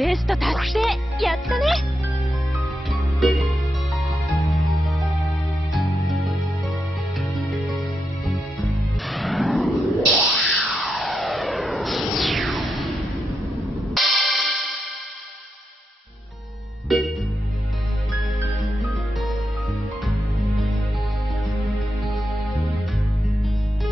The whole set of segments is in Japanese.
クエスト達成。やったね。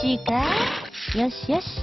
しいか？よしよし。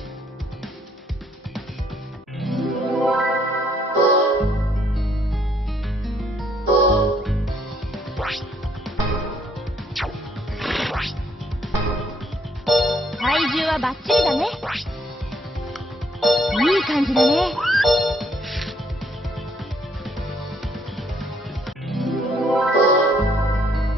体重はバッチリだね。いい感じだね。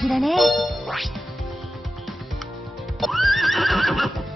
じだね。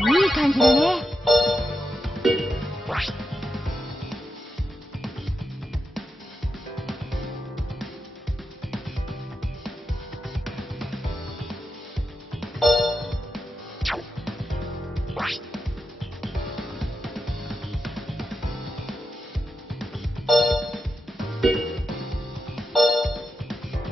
いい感じだね。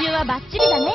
重はバッチリだね。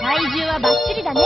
体重はバッチリだね。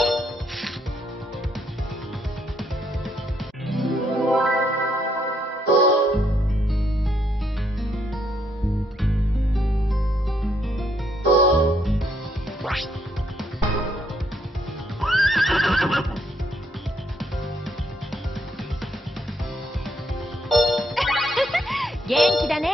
元気だね。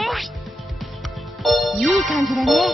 いい感じだね。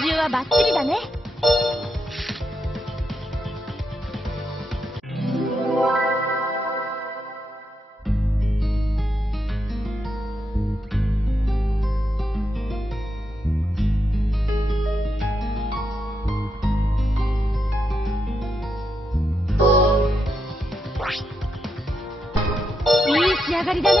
仕上がりだね。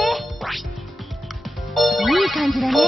いい感じだね。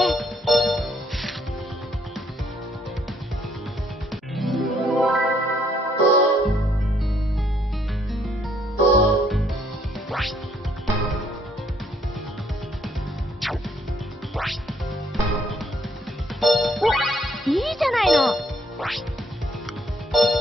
おいいじゃないの。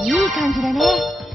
いい感じだね。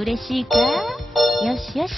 嬉しいか？よしよし。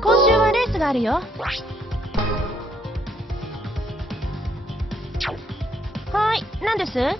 今週はレースがあるよ。はい何です？体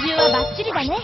重はバッチリだね。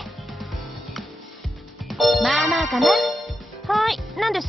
まあまあかな。はい何です？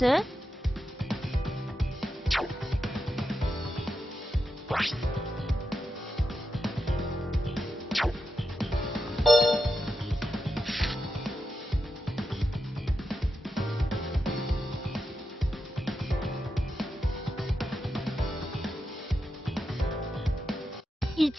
一番人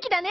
気だね。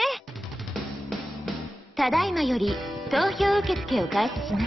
ただいまより投票受付を開始します。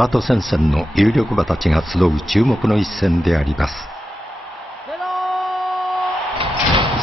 ダート戦線の有力馬たちが集う注目の一戦であります。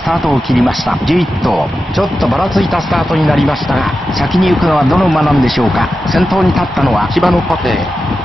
タートを切りました。11頭ちょっとばらついたスタートになりましたが先に行くのはどの馬なんでしょうか。先頭に立ったのは芝のポテ。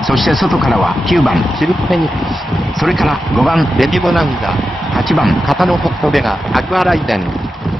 そして外からは9番。シルクフェニックス。それから5番。レディボナンザ8番。片野北斗ベガ。アクアライデン。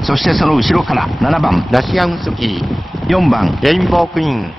そしてその後ろから7番。ラシアンスキー。4番。レインボークイーン。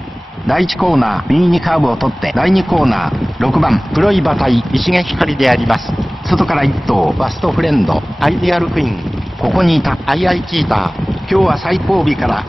第1コーナー。右にカーブを取って第2コーナー。6番。黒い馬体。石毛光であります。外から1頭。ファストフレンド。アイディアルクイーンここにいたアイアイチーター今日は最後尾から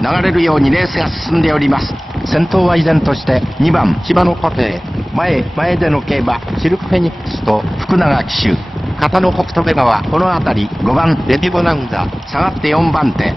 流れるようにレースが進んでおります。先頭は依然として2番千葉のパテ前前での競馬シルクフェニックスと福永騎手。片野北斗ベガはこの辺り5番レディボナウンザ下がって4番手。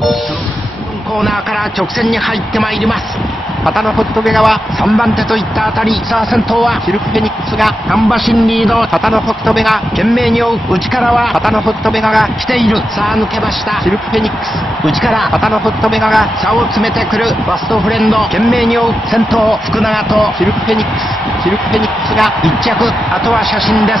コーナーから直線に入ってまいります。片野北斗ベガは3番手といったあたり。さあ先頭はシルクフェニックスが半馬身リード。片野北斗ベガ懸命に追う内からは片野北斗ベガが来ている。さあ抜けました。シルクフェニックス内から片野北斗ベガが差を詰めてくる。バストフレンド。懸命に追う先頭。福永と。シルクフェニックス。シルクフェニックスが1着あとは写真です。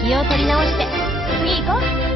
気を取り直して。次行こう。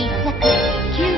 1着9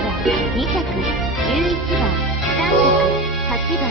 番2着11番3着8番。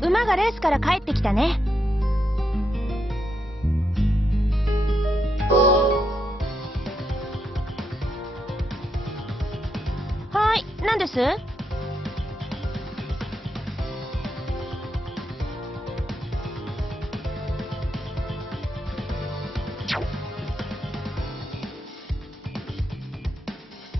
馬がレースから帰ってきたね。はい何です？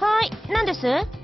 はい。何です？